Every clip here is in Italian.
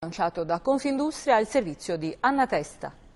lanciato da Confindustria al servizio di Anna Testa.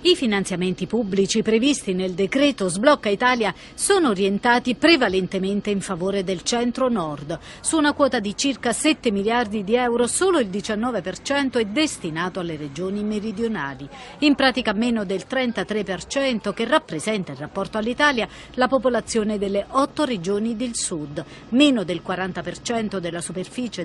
I finanziamenti pubblici previsti nel decreto Sblocca Italia sono orientati prevalentemente in favore del centro-nord. Su una quota di circa 7 miliardi di euro solo il 19% è destinato alle regioni meridionali. In pratica meno del 33% che rappresenta in rapporto all'Italia la popolazione delle otto regioni del sud, meno del 40% della superficie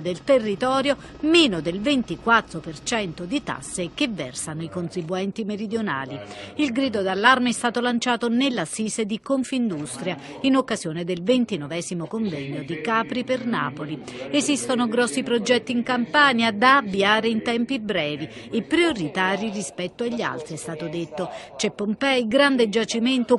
del territorio, meno del 24% di tasse che versano i contribuenti meridionali nazionali. Il grido d'allarme è stato lanciato nell'assise di Confindustria in occasione del 29 convegno di Capri per Napoli. Esistono grossi progetti in Campania da avviare in tempi brevi e prioritari rispetto agli altri, è stato detto. C'è Pompei, grande giacimento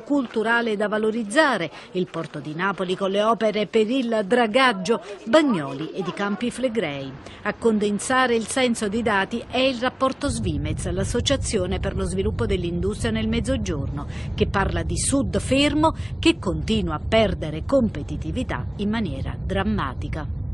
culturale da valorizzare, il porto di Napoli con le opere per il dragaggio, Bagnoli ed i campi flegrei. A condensare il senso di dati è il rapporto Svimez, l'associazione per lo sviluppo del dell'industria nel Mezzogiorno, che parla di Sud fermo che continua a perdere competitività in maniera drammatica.